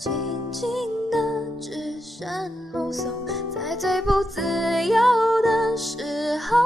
静静的只身目送，在最不自由的时候，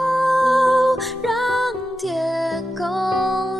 让天空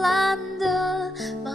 蓝得茫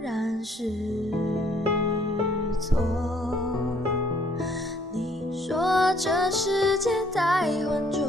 然失措。你说这世界太浑浊，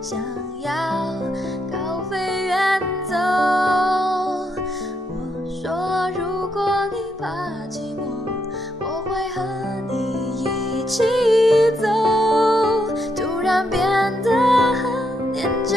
想要。起走，突然变得很念旧，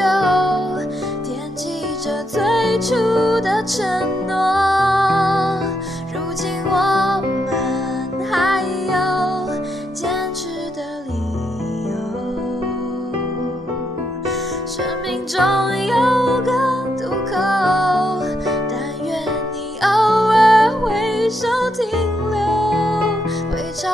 惦记着最初的承诺。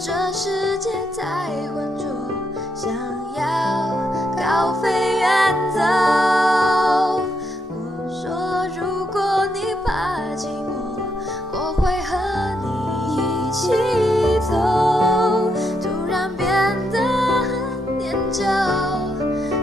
这世界太浑浊，想要高飞远走。我说如果你怕寂寞，我会和你一起走。突然变得很念旧，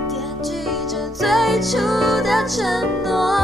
惦记着最初的承诺。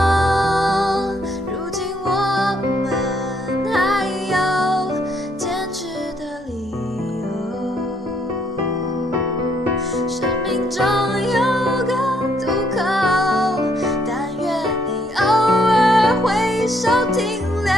手停留，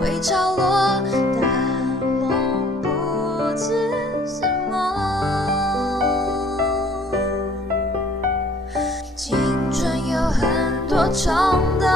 会潮落，但梦不知什么。青春有很多冲动，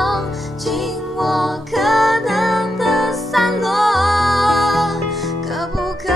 紧握可能的散落，可不可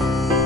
以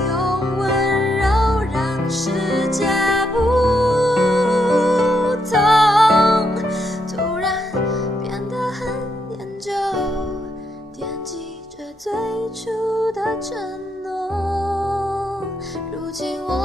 用温柔让时间？最初的承诺。如今我